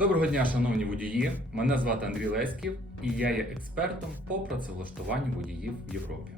Доброго дня, шановні водії! Мене звати Андрій Леськів і я є експертом по працевлаштуванню водіїв в Європі.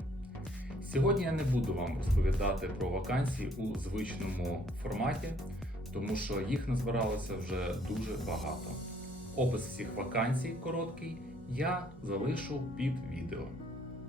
Сьогодні я не буду вам розповідати про вакансії у звичному форматі, тому що їх назбиралося вже дуже багато. Опис всіх вакансій короткий я залишу під відео.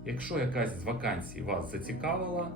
Якщо якась з вакансій вас зацікавила,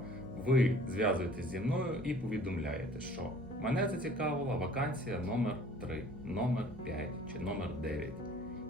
ви зв'язуєтесь зі мною і повідомляєте, що мене зацікавила вакансія номер 3, номер 5 чи номер 9.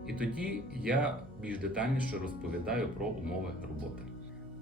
І тоді я більш детальніше розповідаю про умови роботи.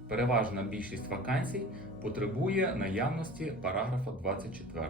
Переважна більшість вакансій потребує наявності параграфа 24.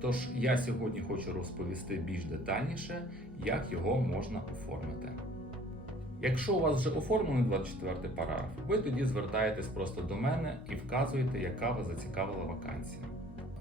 Тож я сьогодні хочу розповісти більш детальніше, як його можна оформити. Якщо у вас вже оформлений 24 параграф, ви тоді звертаєтесь просто до мене і вказуєте, яка вас зацікавила вакансія.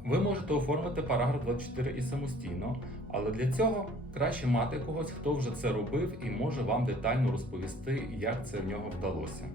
Ви можете оформити параграф 24 і самостійно, але для цього краще мати когось, хто вже це робив і може вам детально розповісти, як це в нього вдалося.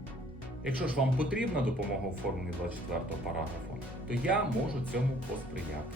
Якщо ж вам потрібна допомога оформленні 24 параграфу, то я можу цьому посприяти.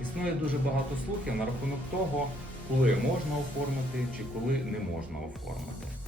Існує дуже багато слухів на рахунок того, коли можна оформити чи коли не можна оформити.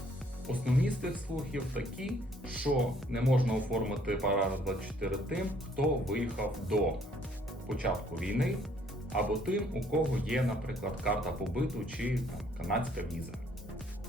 Основні з цих слухів такі, що не можна оформити параграф 24 тим, хто виїхав до початку війни, або тим, у кого є, наприклад, карта побиту чи там, канадська віза.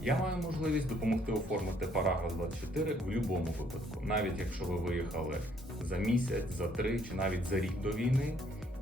Я маю можливість допомогти оформити параграф 24 в будь-якому випадку, навіть якщо ви виїхали за місяць, за три чи навіть за рік до війни,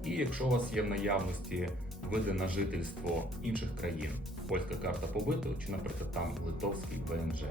і якщо у вас є в наявності види на жительство інших країн, польська карта побиту чи, наприклад, там литовський ВНЖ.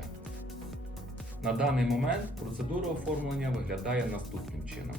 На даний момент процедура оформлення виглядає наступним чином.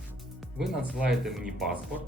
Ви надсилаєте мені паспорт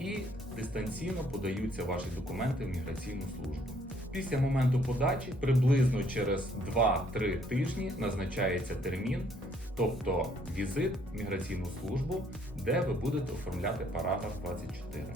і дистанційно подаються ваші документи в міграційну службу. Після моменту подачі приблизно через 2-3 тижні назначається термін, тобто візит в міграційну службу, де ви будете оформляти параграф 24.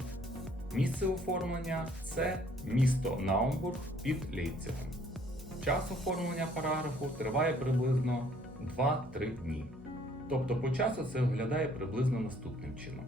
Місце оформлення це місто Наумбург під Лейпцигом. Час оформлення параграфу триває приблизно 2-3 дні. Тобто по часу це виглядає приблизно наступним чином.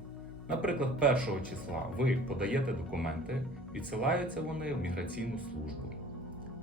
Наприклад, 1 числа ви подаєте документи, відсилаються вони в міграційну службу.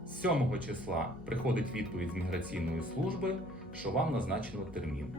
7 числа приходить відповідь з міграційної служби, що вам назначено термін.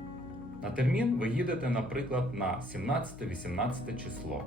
На термін ви їдете, наприклад, на 17-18 число.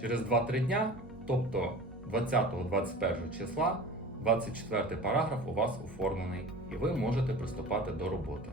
Через 2-3 дня, тобто 20-21 числа, 24 параграф у вас оформлений, і ви можете приступати до роботи.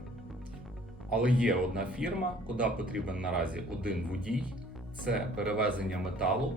Але є одна фірма, куди потрібен наразі один водій, це перевезення металу,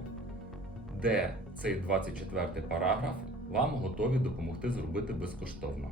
де цей 24 параграф вам готові допомогти зробити безкоштовно.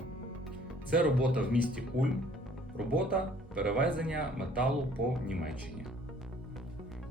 Це робота в місті Ульм, робота перевезення металу по Німеччині.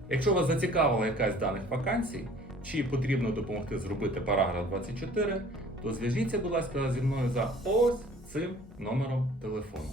Якщо вас зацікавила якась з даних вакансій, чи потрібно допомогти зробити параграф 24, то зв'яжіться, будь ласка, зі мною за ось цим номером телефону.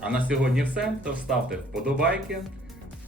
А на сьогодні все. Тож ставте вподобайки,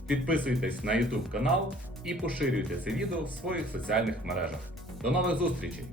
підписуйтесь на YouTube канал і поширюйте це відео в своїх соціальних мережах. До нових зустрічей!